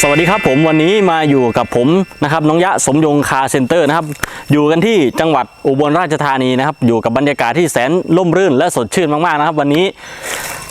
สวัสดีครับผมวันนี้มาอยู่กับผมนะครับน้องยะสมยงคาเซ็นเตอร์นะครับอยู่กันที่จังหวัดอุบลราชธานีนะครับอยู่กับบรรยากาศที่แสนร่มรื่นและสดชื่นมากๆนะครับ วันนี้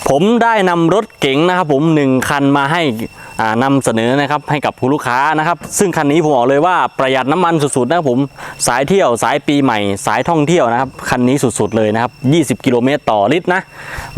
ผมได้นำรถเก๋งนะครับ ผมหนึ่งคันมาให้อ่านำเสนอนะครับให้กับผู้ลูกค้านะครับ ซึ่งคันนี้ผมบอกเลยว่าประหยัดน้ำมันสุดๆนะครับผมสายเที่ยวสายปีใหม่ สายท่องเที่ยวนะครับคันนี้สุดๆเลยนะครับ 20 กิโลเมตรต่อลิตรนะ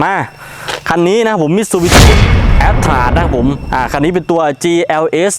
มาคันนี้นะผมมิตซูบิชิ แอตราดนะครับผมอ่าคันนี้เป็นตัว GLS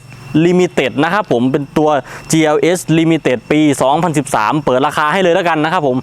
Limited นะครับผมเป็นตัว GLS Limited ปี 2013 เปิดราคาให้เลยแล้วกันนะครับผม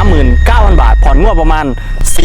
239,000 บาท ผ่อนงวดประมาณ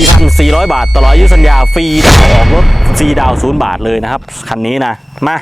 4,400 บาท ตลอดอายุสัญญาฟรีดาวออกรถฟรีดาวน์0บาทเลยนะครับ คันนี้นะ มา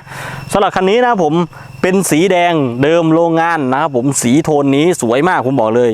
สำหรับคันนี้นะผมเป็นสีแดงเดิมโรงงานนะครับผมสีโทนนี้สวยมากผมบอกเลย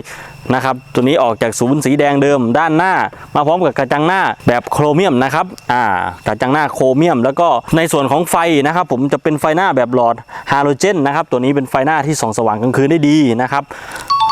นะครับตัวนี้ออกจากศูนย์สีแดงเดิมด้านหน้า มาพร้อมกับกระจังหน้าแบบโครเมียมนะครับอ่ากระจังหน้าโครเมียม แล้วก็ในส่วนของไฟนะครับ ผมจะเป็นไฟหน้าแบบหลอดฮาโลเจนนะครับตัวนี้เป็นไฟหน้าที่ส่องสว่างกลางคืนได้ดีนะครับ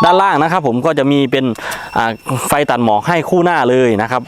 ด้านล่างนะครับผมก็จะมีเป็นไฟตัดหมอกให้คู่หน้าเลยนะครับ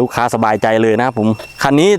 ลูกค้าสบายใจเลยนะครับผมคันนี้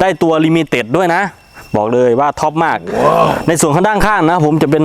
ได้ตัวลิมิเต็ดด้วยนะ บอกเลยว่าท็อปมาก ในส่วนข้างด้านข้างนะผมจะเป็น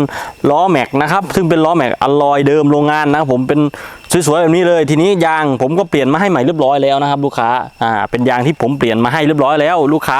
ล้อแม็กนะครับซึ่งเป็นล้อแม็กอลลอยเดิมโรงงานนะครับผมเป็นสวยๆแบบนี้เลย ทีนี้ยางผมก็เปลี่ยนมาให้ใหม่เรียบร้อยแล้วนะครับ ลูกค้าอ่าเป็นยางที่ผมเปลี่ยนมาให้เรียบร้อยแล้ว ลูกค้า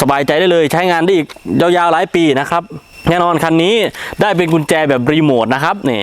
สบายใจได้เลย ใช้งานได้อีกยาวๆหลายปีนะครับแน่นอนคันนี้ได้เป็นกุญแจแบบรีโมทนะครับนี่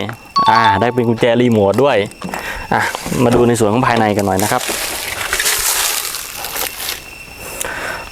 อ่าได้เป็นกุญแจรีโมทด้วยอะมาดูในส่วนของภายในกันหน่อยนะครับ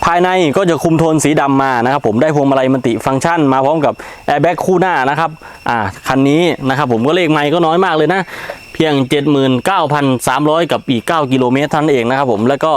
ภายในก็จะคุมโทนสีดำมานะครับผมได้พวงมาลัยมัลติฟังก์ชัน มาพร้อมกับแอร์แบ็กคู่หน้านะครับอ่าคันนี้นะครับผมก็เลขไมล์ก็น้อยมากเลยนะเพียง 79,300 กับอีก 9 กิโลเมตรท่านเองนะครับผมแล้วก็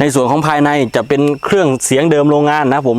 ในส่วนของภายในจะเป็นเครื่องเสียงเดิมโรงงานนะผม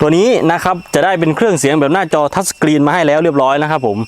ตัวนี้นะครับจะได้เป็นเครื่องเสียงแบบหน้าจอทัชสกรีนมาให้แล้วเรียบร้อยนะครับผม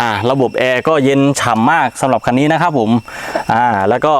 อ่าระบบแอร์ก็เย็นฉ่ำมากสำหรับคันนี้นะครับผมอ่าแล้วก็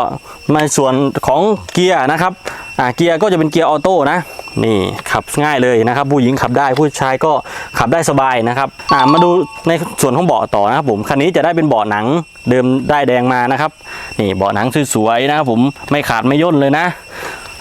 ในส่วนของเกียร์นะครับอ่าเกียร์ก็จะเป็นเกียร์ออโต้นะนี่ขับง่ายเลยนะครับ ผู้หญิงขับได้ผู้ชายก็ขับได้สบายนะครับอ่ามาดูในส่วนของเบาะต่อนะครับผมคันนี้จะได้เป็นเบาะหนังเดิมได้แดงมานะครับนี่เบาะหนังสวยๆนะครับผมไม่ขาดไม่ย่นเลยนะ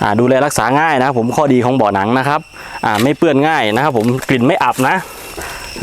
อ่าดูแลรักษาง่ายนะครับผมข้อดีของเบาะหนังนะครับ อ่าไม่เปื้อนง่ายนะครับผมกลิ่นไม่อับนะ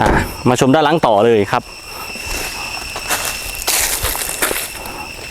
อ่ามาชมด้านหลังต่อเลยครับ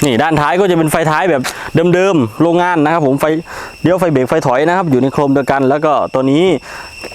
นี่ด้านท้ายก็จะเป็นไฟท้ายแบบเดิมๆโรงงานนะครับ ผมไฟเดี๋ยวไฟเบรกไฟถอยนะครับ อยู่ในโครมเดียวกัน แล้วก็ตัวนี้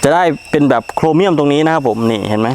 จะได้เป็นแบบโครเมียมตรงนี้นะครับผมนี่เห็นไหม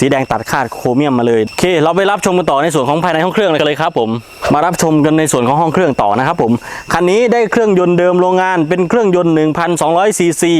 สีแดงตัดคาดโครเมียมมาเลยโอเค เราไปรับชมกันต่อในส่วนของภายในห้องเครื่องกันเลยครับผมมารับชมกันในส่วนของห้องเครื่องต่อนะครับผมคันนี้ได้เครื่องยนต์เดิมโรงงานเป็นเครื่องยนต์ 1,200ซีซี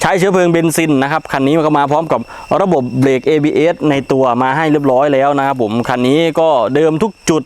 ใช้เชื้อเพลิงเบนซินนะครับคันนี้มันก็มาพร้อมกับระบบเบรก ABS ในตัวมาให้เรียบร้อยแล้วนะครับผมคันนี้ก็เดิมทุกจุด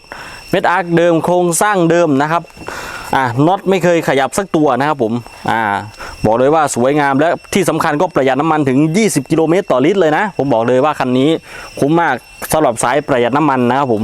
เม็ดอาร์คเดิมโครงสร้างเดิมนะครับอ่าน็อตไม่เคยขยับสักตัวนะครับผมอ่า บอกเลยว่าสวยงามและที่สำคัญก็ประหยัดน้ำมันถึง 20 กิโลเมตรต่อลิตรเลยนะ ผมบอกเลยว่าคันนี้คุ้มมากสำหรับสายประหยัดน้ำมันนะครับผม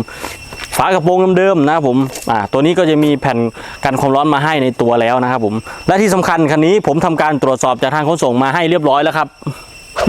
ฝากระโปรงเดิมๆนะครับผมอ่าตัวนี้ก็จะมีแผ่นกันความร้อนมาให้ในตัวแล้วนะครับผมและที่สำคัญคันนี้ผมทำการตรวจสอบจากทางขนส่งมาให้เรียบร้อยแล้วครับ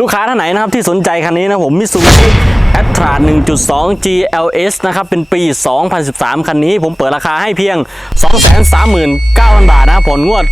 ลูกค้าท่านไหนนะครับที่สนใจคันนี้นะผมมิสูบิชิแอตราด1.2 GLS นะครับ เป็นปี 2013 คันนี้ผมเปิดราคาให้เพียง 239,000 บาทนะผลงวด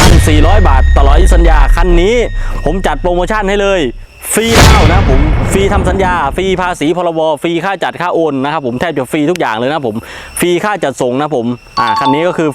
4,400 บาทตลอดสัญญาคันนี้ ผมจัดโปรโมชั่นให้เลยฟรีดาวน์นะผมฟรีทำสัญญาฟรีภาษีพรบฟรีค่าจัดค่าโอนนะครับผมแทบจะฟรีทุกอย่างเลยนะผมฟรีค่าจัดส่งนะผมอ่าคันนี้ก็คือ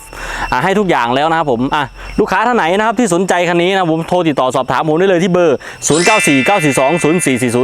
อ่าให้ทุกอย่างแล้วนะครับผมอะ ลูกค้าท่านไหนนะครับที่สนใจคันนี้นะผมโทรติดต่อสอบถามผมได้เลยที่เบอร์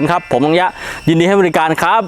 0949420440 ครับ ผมน้องยะยินดีให้บริการครับ